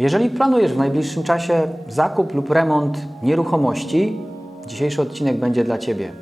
Jeżeli planujesz w najbliższym czasie zakup lub remont nieruchomości, dzisiejszy odcinek będzie dla Ciebie.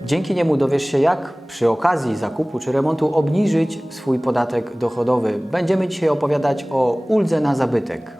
Dzięki niemu dowiesz się, jak przy okazji zakupu czy remontu obniżyć swój podatek dochodowy. Będziemy dzisiaj opowiadać o uldze na zabytek.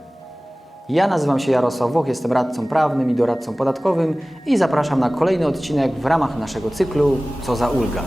Ja nazywam się Jarosław Woch, jestem radcą prawnym i doradcą podatkowym i zapraszam na kolejny odcinek w ramach naszego cyklu Co za ulga.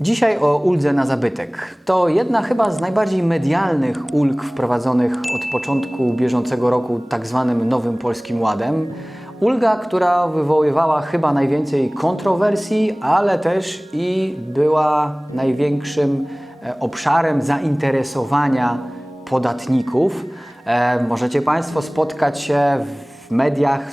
Dzisiaj o uldze na zabytek. To jedna chyba z najbardziej medialnych ulg wprowadzonych od początku bieżącego roku tak zwanym Nowym Polskim Ładem. Ulga, która wywoływała chyba najwięcej kontrowersji, ale też i była największym e, obszarem zainteresowania podatników. E, możecie Państwo spotkać się w mediach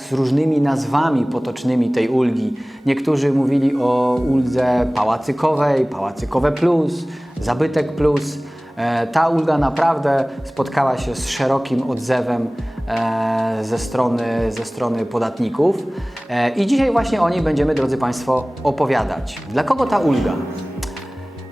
z różnymi nazwami potocznymi tej ulgi. Niektórzy mówili o uldze pałacykowej, pałacykowe plus, zabytek plus. E, Ta ulga naprawdę spotkała się z szerokim odzewem e, ze strony, ze strony podatników. E, I dzisiaj właśnie o niej będziemy, drodzy Państwo, opowiadać. Dla kogo ta ulga?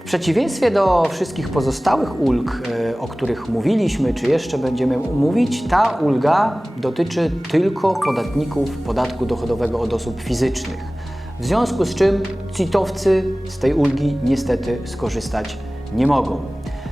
W przeciwieństwie do wszystkich pozostałych ulg, e, o których mówiliśmy, czy jeszcze będziemy mówić, ta ulga dotyczy tylko podatników podatku dochodowego od osób fizycznych. W związku z czym CIT-owcy z tej ulgi niestety skorzystać nie mogą.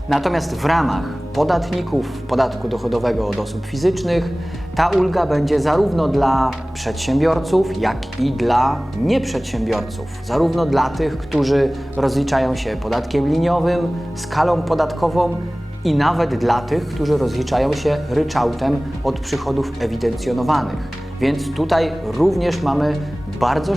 Natomiast w ramach podatników podatku dochodowego od osób fizycznych ta ulga będzie zarówno dla przedsiębiorców, jak i dla nieprzedsiębiorców. Zarówno dla tych, którzy rozliczają się podatkiem liniowym, skalą podatkową i nawet dla tych, którzy rozliczają się ryczałtem od przychodów ewidencjonowanych. Więc tutaj również mamy bardzo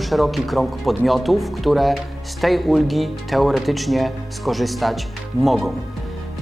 szeroki krąg podmiotów, które z tej ulgi teoretycznie skorzystać mogą.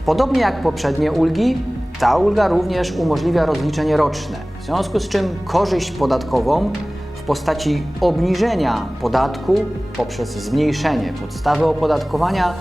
Podobnie jak poprzednie ulgi, ta ulga również umożliwia rozliczenie roczne, w związku z czym korzyść podatkową w postaci obniżenia podatku poprzez zmniejszenie podstawy opodatkowania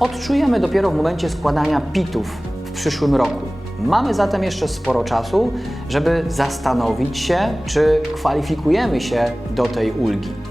odczujemy dopiero w momencie składania PIT-ów w przyszłym roku. Mamy zatem jeszcze sporo czasu, żeby zastanowić się, czy kwalifikujemy się do tej ulgi.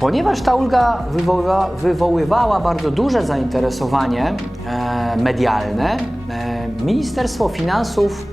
Ponieważ ta ulga wywoływa, wywoływała bardzo duże zainteresowanie e, medialne, e, Ministerstwo Finansów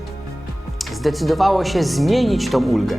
zdecydowało się zmienić tą ulgę.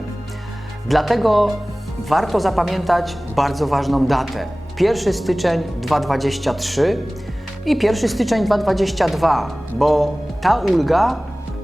Dlatego warto zapamiętać bardzo ważną datę. 1 styczeń 2023 i 1 styczeń 2022, bo ta ulga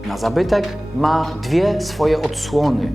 na zabytek ma dwie swoje odsłony.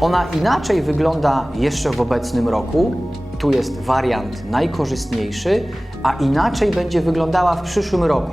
Ona inaczej wygląda jeszcze w obecnym roku, tu jest wariant najkorzystniejszy, a inaczej będzie wyglądała w przyszłym roku.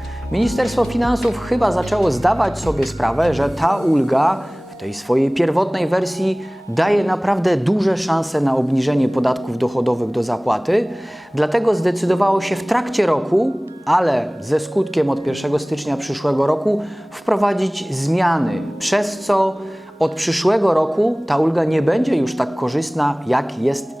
Ministerstwo Finansów chyba zaczęło zdawać sobie sprawę, że ta ulga w tej swojej pierwotnej wersji daje naprawdę duże szanse na obniżenie podatków dochodowych do zapłaty, dlatego zdecydowało się w trakcie roku, ale ze skutkiem od 1 stycznia przyszłego roku, wprowadzić zmiany, przez co od przyszłego roku ta ulga nie będzie już tak korzystna, jak jest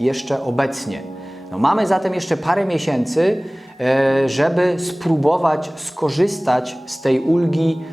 jeszcze obecnie. No mamy zatem jeszcze parę miesięcy, e, żeby spróbować skorzystać z tej ulgi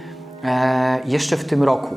e, jeszcze w tym roku.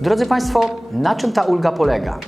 Drodzy Państwo, na czym ta ulga polega?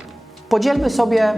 Podzielmy sobie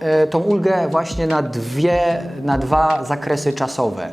e, tą ulgę właśnie na, dwie, na dwa zakresy czasowe.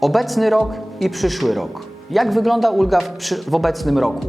Obecny rok i przyszły rok. Jak wygląda ulga w, w obecnym roku?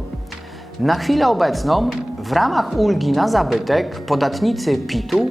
Na chwilę obecną w ramach ulgi na zabytek podatnicy PIT-u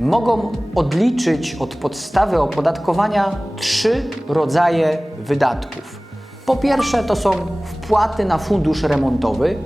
mogą odliczyć od podstawy opodatkowania trzy rodzaje wydatków. Po pierwsze to są wpłaty na fundusz remontowy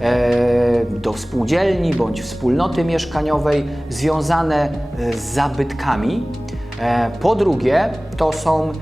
e, do spółdzielni bądź wspólnoty mieszkaniowej związane e, z zabytkami. E, Po drugie to są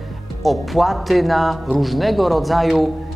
opłaty na różnego rodzaju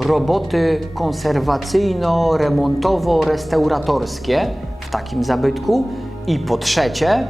roboty konserwacyjno-remontowo-restauratorskie w takim zabytku. I po trzecie,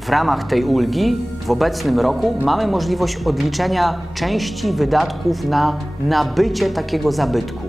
w ramach tej ulgi w obecnym roku mamy możliwość odliczenia części wydatków na nabycie takiego zabytku.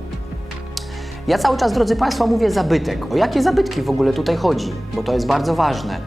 Ja cały czas, drodzy Państwo, mówię zabytek. O jakie zabytki w ogóle tutaj chodzi? Bo to jest bardzo ważne.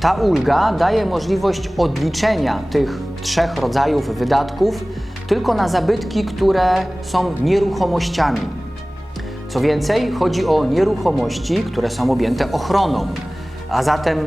Ta ulga daje możliwość odliczenia tych trzech rodzajów wydatków tylko na zabytki, które są nieruchomościami. Co więcej, chodzi o nieruchomości, które są objęte ochroną, a zatem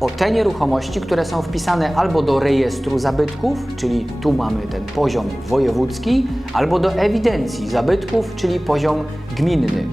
o te nieruchomości, które są wpisane albo do rejestru zabytków, czyli tu mamy ten poziom wojewódzki, albo do ewidencji zabytków, czyli poziom gminny.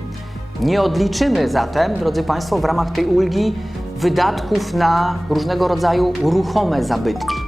Nie odliczymy zatem, drodzy Państwo, w ramach tej ulgi wydatków na różnego rodzaju ruchome zabytki.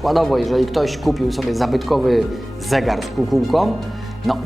Przykładowo, jeżeli ktoś kupił sobie zabytkowy zegar z kukułką, no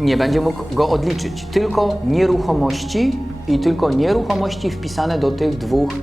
nie będzie mógł go odliczyć. Tylko nieruchomości i tylko nieruchomości wpisane do tych dwóch e,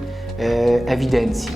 ewidencji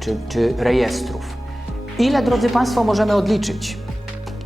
czy, czy rejestrów. Ile, drodzy Państwo, możemy odliczyć?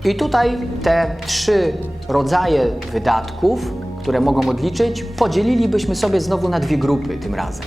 I tutaj te trzy rodzaje wydatków, które mogą odliczyć, podzielilibyśmy sobie znowu na dwie grupy tym razem.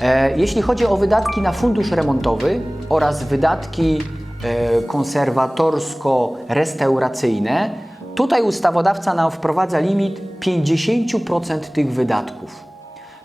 E, Jeśli chodzi o wydatki na fundusz remontowy oraz wydatki e, konserwatorsko-restauracyjne, tutaj ustawodawca nam wprowadza limit 50% tych wydatków.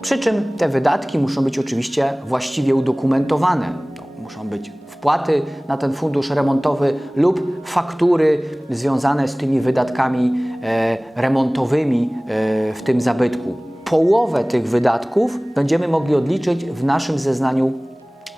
Przy czym te wydatki muszą być oczywiście właściwie udokumentowane. To muszą być wpłaty na ten fundusz remontowy lub faktury związane z tymi wydatkami e, remontowymi e, w tym zabytku. Połowę tych wydatków będziemy mogli odliczyć w naszym zeznaniu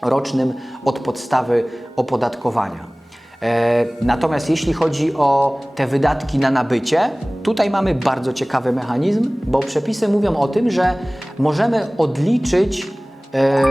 rocznym od podstawy opodatkowania. E, Natomiast jeśli chodzi o te wydatki na nabycie, tutaj mamy bardzo ciekawy mechanizm, bo przepisy mówią o tym, że możemy odliczyć e,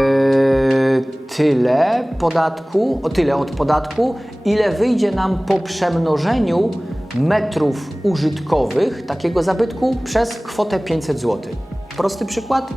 tyle podatku, o tyle od podatku, ile wyjdzie nam po przemnożeniu metrów użytkowych takiego zabytku przez kwotę 500 zł. Prosty przykład.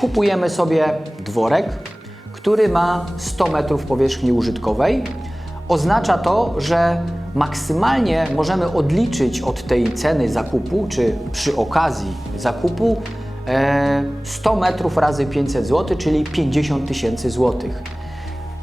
Kupujemy sobie dworek, który ma 100 metrów powierzchni użytkowej. Oznacza to, że maksymalnie możemy odliczyć od tej ceny zakupu, czy przy okazji zakupu, e, 100 metrów razy 500 zł, czyli 50 tysięcy złotych.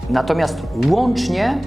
Natomiast łącznie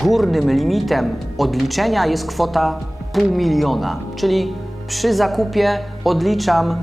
górnym limitem odliczenia jest kwota pół miliona, czyli przy zakupie odliczam e,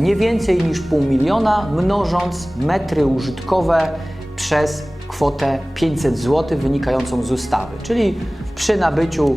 nie więcej niż pół miliona, mnożąc metry użytkowe przez kwotę 500 zł wynikającą z ustawy. Czyli przy nabyciu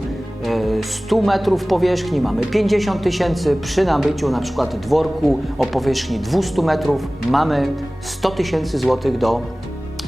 e, 100 metrów powierzchni mamy 50 tysięcy, przy nabyciu na przykład dworku o powierzchni 200 metrów mamy 100 tysięcy złotych do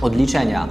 odliczenia.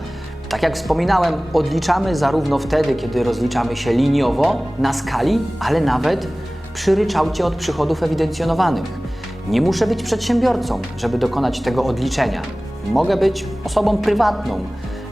Tak jak wspominałem, odliczamy zarówno wtedy, kiedy rozliczamy się liniowo na skali, ale nawet przy ryczałcie od przychodów ewidencjonowanych. Nie muszę być przedsiębiorcą, żeby dokonać tego odliczenia. Mogę być osobą prywatną.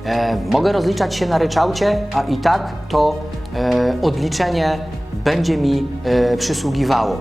E, mogę rozliczać się na ryczałcie, a i tak to e, odliczenie będzie mi e, przysługiwało.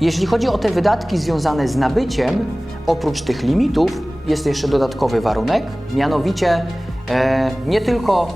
Jeśli chodzi o te wydatki związane z nabyciem, oprócz tych limitów jest jeszcze dodatkowy warunek, mianowicie e, nie tylko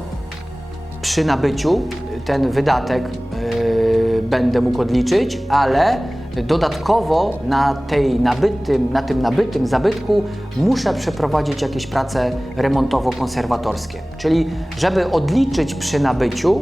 przy nabyciu ten wydatek e, będę mógł odliczyć, ale dodatkowo na, tej nabytym, na tym nabytym zabytku muszę przeprowadzić jakieś prace remontowo-konserwatorskie. Czyli żeby odliczyć przy nabyciu,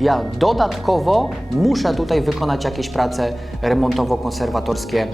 ja dodatkowo muszę tutaj wykonać jakieś prace remontowo-konserwatorskie e,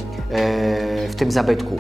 w tym zabytku.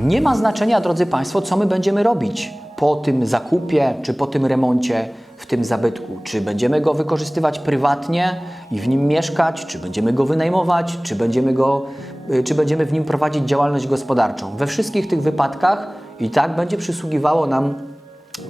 Nie ma znaczenia, drodzy Państwo, co my będziemy robić po tym zakupie czy po tym remoncie w tym zabytku. Czy będziemy go wykorzystywać prywatnie i w nim mieszkać, czy będziemy go wynajmować, czy będziemy, go, y, czy będziemy w nim prowadzić działalność gospodarczą. We wszystkich tych wypadkach i tak będzie przysługiwało nam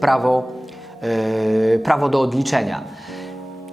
prawo, yy, prawo do odliczenia.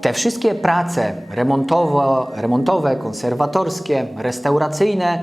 Te wszystkie prace remontowo, remontowe, konserwatorskie, restauracyjne,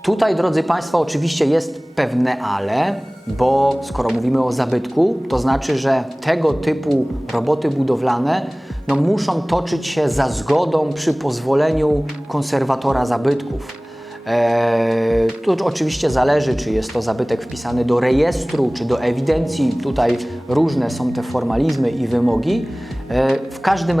tutaj, drodzy Państwo, oczywiście jest pewne ale, bo skoro mówimy o zabytku, to znaczy, że tego typu roboty budowlane no, muszą toczyć się za zgodą przy pozwoleniu konserwatora zabytków. Eee, oczywiście zależy, czy jest to zabytek wpisany do rejestru, czy do ewidencji. Tutaj różne są te formalizmy i wymogi. Eee, w każdym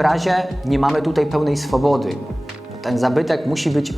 razie nie mamy tutaj pełnej swobody. Ten zabytek musi być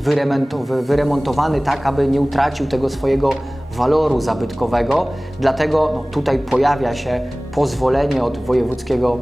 wyremontowany tak, aby nie utracił tego swojego waloru zabytkowego. Dlatego no, tutaj pojawia się pozwolenie od wojewódzkiego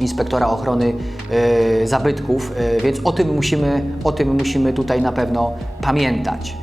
inspektora ochrony e, zabytków, e, więc o tym, musimy, o tym musimy tutaj na pewno pamiętać.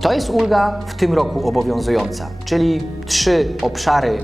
To jest ulga w tym roku obowiązująca, czyli trzy obszary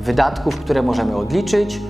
wydatków, które możemy odliczyć.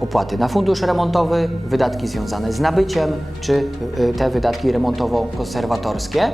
Opłaty na fundusz remontowy, wydatki związane z nabyciem, czy y, te wydatki remontowo-konserwatorskie.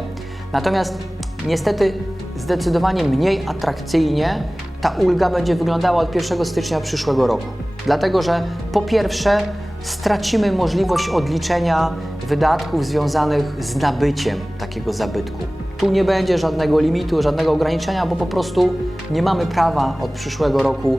Natomiast niestety zdecydowanie mniej atrakcyjnie ta ulga będzie wyglądała od 1 stycznia przyszłego roku. Dlatego, że po pierwsze stracimy możliwość odliczenia wydatków związanych z nabyciem takiego zabytku. Tu nie będzie żadnego limitu, żadnego ograniczenia, bo po prostu nie mamy prawa od przyszłego roku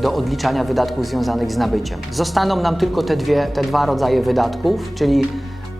do odliczania wydatków związanych z nabyciem. Zostaną nam tylko te, dwie, te dwa rodzaje wydatków, czyli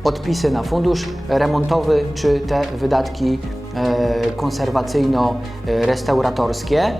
odpisy na fundusz remontowy czy te wydatki e, konserwacyjno-restauratorskie.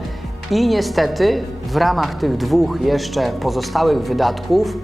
I niestety w ramach tych dwóch jeszcze pozostałych wydatków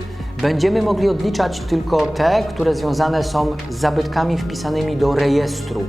będziemy mogli odliczać tylko te, które związane są z zabytkami wpisanymi do rejestru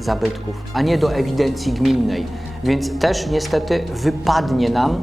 zabytków, a nie do ewidencji gminnej. Więc też niestety wypadnie nam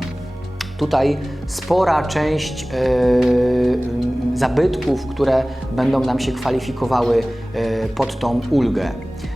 tutaj spora część mm, zabytków, które będą nam się kwalifikowały e, pod tą ulgę.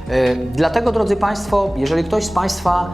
E, Dlatego, drodzy Państwo, jeżeli ktoś z Państwa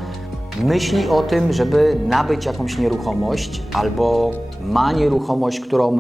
myśli o tym, żeby nabyć jakąś nieruchomość albo ma nieruchomość, którą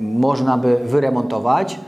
można by wyremontować,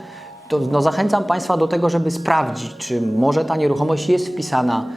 to no, zachęcam Państwa do tego, żeby sprawdzić, czy może ta nieruchomość jest wpisana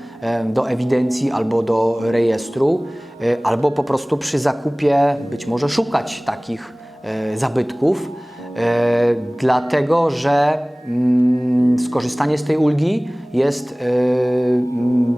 do ewidencji albo do rejestru, e, albo po prostu przy zakupie być może szukać takich e, zabytków, e, dlatego że mm, skorzystanie z tej ulgi jest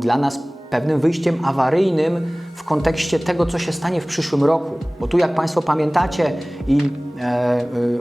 dla nas pewnym wyjściem awaryjnym w kontekście tego, co się stanie w przyszłym roku. Bo tu, jak Państwo pamiętacie i e, y,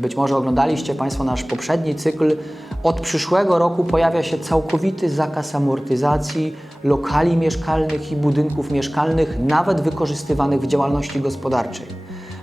być może oglądaliście Państwo nasz poprzedni cykl, od przyszłego roku pojawia się całkowity zakaz amortyzacji lokali mieszkalnych i budynków mieszkalnych, nawet wykorzystywanych w działalności gospodarczej.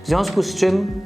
W związku z czym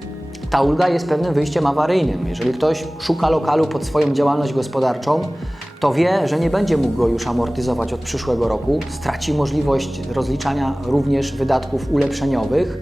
ta ulga jest pewnym wyjściem awaryjnym. Jeżeli ktoś szuka lokalu pod swoją działalność gospodarczą, to wie, że nie będzie mógł go już amortyzować od przyszłego roku, straci możliwość rozliczania również wydatków ulepszeniowych,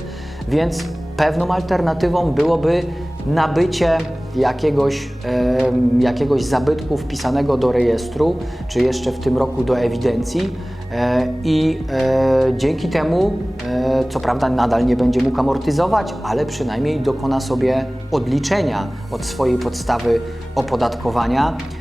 więc pewną alternatywą byłoby nabycie jakiegoś, em, jakiegoś zabytku wpisanego do rejestru, czy jeszcze w tym roku do ewidencji. E, I e, dzięki temu, e, co prawda, nadal nie będzie mógł amortyzować, ale przynajmniej dokona sobie odliczenia od swojej podstawy opodatkowania e,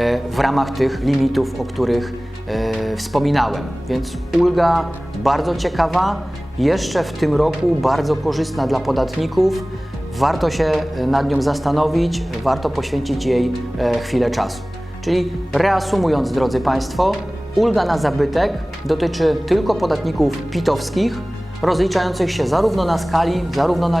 w ramach tych limitów, o których e, wspominałem. Więc ulga bardzo ciekawa, jeszcze w tym roku bardzo korzystna dla podatników. Warto się e, nad nią zastanowić, warto poświęcić jej e, chwilę czasu. Czyli reasumując, drodzy Państwo, ulga na zabytek dotyczy tylko podatników pitowskich, rozliczających się zarówno na skali, zarówno na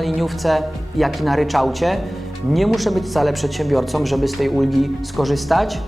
liniówce, jak i na ryczałcie. Nie muszę być wcale przedsiębiorcą, żeby z tej ulgi skorzystać.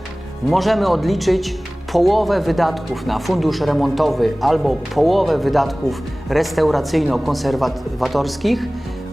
Możemy odliczyć połowę wydatków na fundusz remontowy albo połowę wydatków restauracyjno-konserwatorskich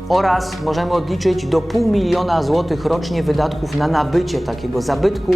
oraz możemy odliczyć do pół miliona złotych rocznie wydatków na nabycie takiego zabytku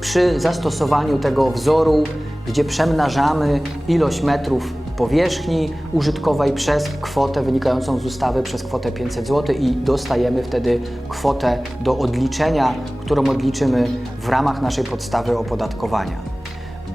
przy zastosowaniu tego wzoru, gdzie przemnażamy ilość metrów powierzchni użytkowej przez kwotę wynikającą z ustawy przez kwotę 500 zł i dostajemy wtedy kwotę do odliczenia, którą odliczymy w ramach naszej podstawy opodatkowania.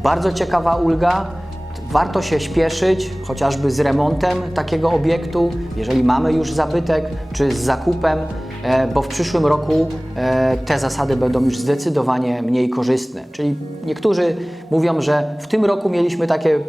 Bardzo ciekawa ulga. Warto się śpieszyć, chociażby z remontem takiego obiektu, jeżeli mamy już zabytek, czy z zakupem, e, bo w przyszłym roku e, te zasady będą już zdecydowanie mniej korzystne. Czyli niektórzy mówią, że w tym roku mieliśmy takie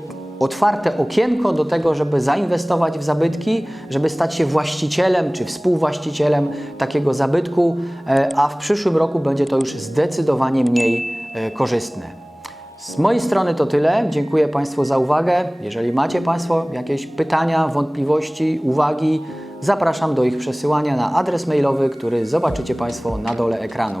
otwarte okienko do tego, żeby zainwestować w zabytki, żeby stać się właścicielem czy współwłaścicielem takiego zabytku, e, a w przyszłym roku będzie to już zdecydowanie mniej e, korzystne. Z mojej strony to tyle. Dziękuję Państwu za uwagę. Jeżeli macie Państwo jakieś pytania, wątpliwości, uwagi, zapraszam do ich przesyłania na adres mailowy, który zobaczycie Państwo na dole ekranu.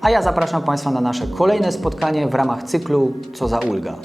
A ja zapraszam Państwa na nasze kolejne spotkanie w ramach cyklu Co za ulga.